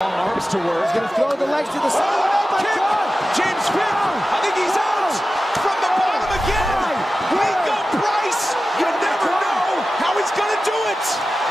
Arms to work. He's going to throw the legs to the side. Oh, my Kick. God! James Vick. I think he's out. From the bottom again. Niko Price. You never know how he's going to do it.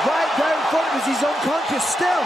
Right there in front of us. He's unconscious still.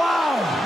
Wow.